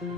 Thank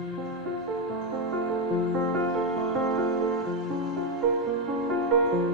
you.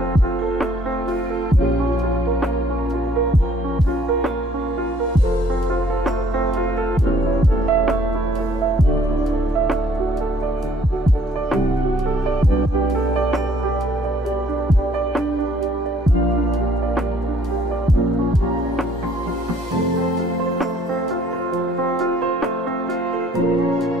Música